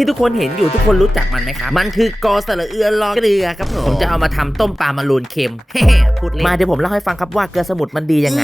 ที่ทุกคนเห็นอยู่ทุกคนรู้จักมันไหมครับมันคือกอสระเอือรอเกลือครับผมผมจะเอามาทำต้มปลามารูนเค็มเฮ้พูดเล่นมาเดี๋ยวผมเล่าให้ฟังครับว่าเกลือสมุทรมันดียังไง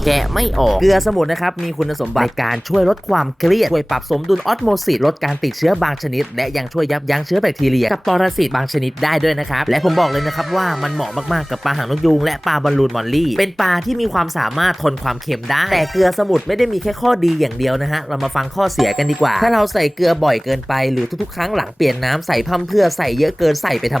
แกะไม่ออก เกลือสมุนนะครับ มีคุณสมบัติในการช่วยลดความเครียด ช่วยปรับสมดุลออสโมซิสลดการติดเชื้อบางชนิด และยังช่วยยับยั้งเชื้อแบคทีเรีย กับปรสิตบางชนิดได้ด้วยนะครับ และผมบอกเลยนะครับว่ามันเหมาะมากๆกับปลาหางนกยูงและปลาบอลลูนมอลลี่ เป็นปลาที่มีความสามารถทนความเค็มได้ แต่เกลือสมุนไม่ได้มีแค่ข้อดีอย่างเดียวนะฮะ เรามาฟังข้อเสียกันดีกว่า ถ้าเราใส่เกลือบ่อยเกินไป หรือทุกๆ ครั้งหลังเปลี่ยนน้ำใส่พั่มเพื่อใส่เยอะเกินใส่ไปทำ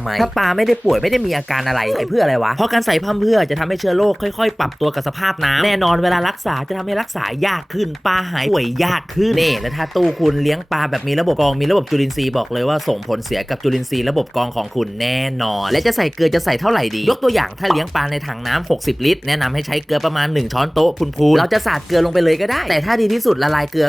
ไม ถ้าปลาไม่ได้ป่วยไม่ได้มีอาการอะไรใส่เพื่ออะไรวะ เพราะการใส่พั่มเพื่อจะทำให้เชื้อโรคค่อยๆ ปรับตัวกับสภาพน้ำแน่นอนเวลารักษาจะทำให้รักษายากขึ้นปลาหายป่วยยากขึ้นนี่และถ้าตู้คุณเลี้ยงปลาแบบมีระบบกรองมีระบบจุลินทรีย์บอกเลยว่าส่งผลเสียกับจุลินทรีย์ระบบกรองของคุณแน่นอน และจะใส่เกลือจะใส่เท่าไหร่ดี ยกตัวอย่างถ้าเลี้ยงปลาในถังน้ำ60 ลิตร แนะนำให้ใช้เกลือประมาณ 1 ช้อนโต๊ะพูนๆเราจะสาดเกลือลงไปเลยก็ได้ แต่ถ้าดีที่สุดละลายเกลือ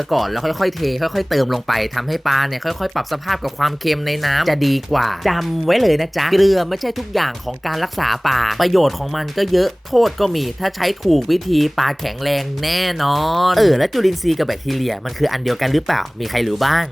ก่อนแล้วค่อยๆเท ค่อยๆเติมลงไปทำให้ปลาเนี่ยค่อยๆ ปรับสภาพกับความเค็มในน้ำจะดีกว่าจำไว้เลยนะจ๊ะเกลือไม่ใช่ทุกอย่างของการรักษาปลาประโยชน์ของมันก็เยอะโทษก็มี ถ้าใช้ถูกวิธีปลาแข็งแรงแน่นอน เออ แล้วจุลินทรีย์กับแบคทีเรียมันคืออันเดียวกันหรือเปล่า มีใครรู้บ้าง